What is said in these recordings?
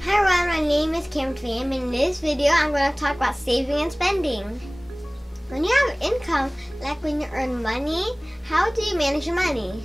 Hi everyone, my name is Kim Pham. In this video, I'm going to talk about saving and spending. When you have income, like when you earn money, how do you manage your money?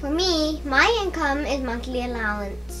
For me, my income is monthly allowance.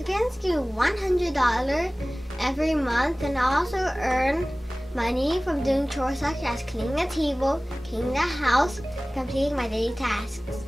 The parents give $100 every month and I also earn money from doing chores such as cleaning the table, cleaning the house, completing my daily tasks.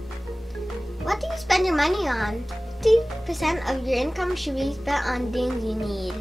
What do you spend your money on? 50% of your income should be spent on things you need.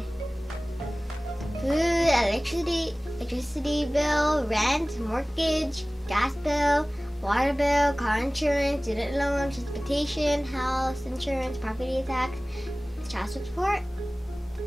Food, electricity, electricity bill, rent, mortgage, gas bill, water bill, car insurance, student loan, transportation, health insurance, property tax, child support.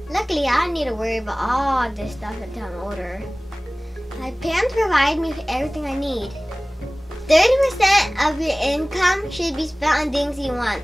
Luckily, I don't need to worry about all this stuff until I'm older. My parents provide me with everything I need. 30% of your income should be spent on things you want.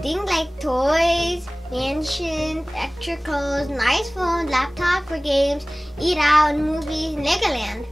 Things like toys, mansions, extra clothes, nice phone, laptop for games, eat out, movies, Legoland,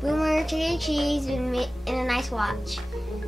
Boomer, Chicken. Cheese, and ma- and a nice watch.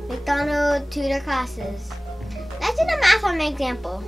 McDonald's, tutor classes. Let's do the math on an example.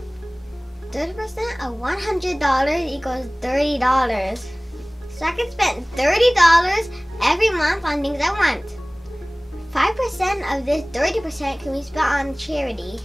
30% of $100 equals $30. So I can spend $30 every month on things I want. 5% of this 30% can be spent on charity.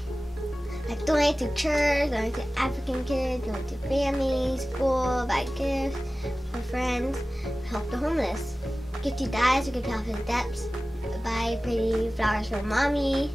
Like donate to church, donate to African kids, donate to families, school, buy gifts for friends, help the homeless. Gift to dads who can pay off his debts, buy pretty flowers for mommy.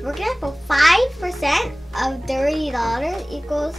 For example, 5% of $30 equals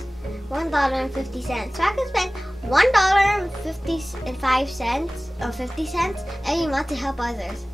$1.50. So I can spend $1.55 or 50 cents every month to help others.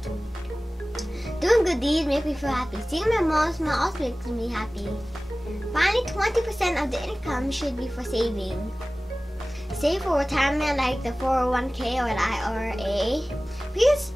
Doing good deeds make me feel happy. Seeing my mom smile also makes me happy. Finally, 20% of the income should be for saving. Save for retirement like the 401k or the IRA. Please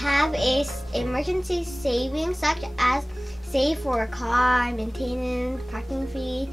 have a emergency savings such as save for a car, maintenance, parking fee,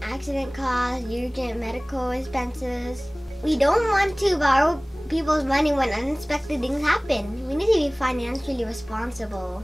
accident costs, urgent medical expenses. We don't want to borrow people's money when unexpected things happen. We need to be financially responsible.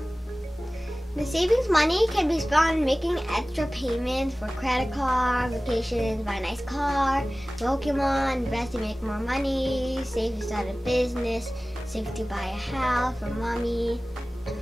The savings money can be spent on making extra payments for credit card, vacations, buy a nice car, Pokemon, invest to make more money, save to start a business, save to buy a house for mommy.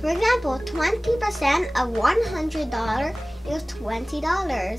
For example, 20% of $100 is $20.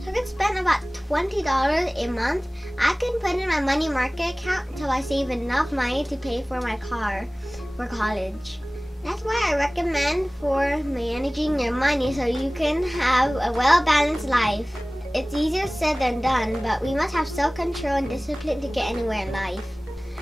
So I can spend about $20 a month. I can put in my money market account until I save enough money to pay for my car for college. That's why I recommend for managing your money so you can have a well-balanced life. It's easier said than done, but we must have self-control and discipline to get anywhere in life.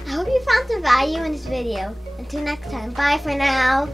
I hope you found some value in this video. Until next time, bye for now.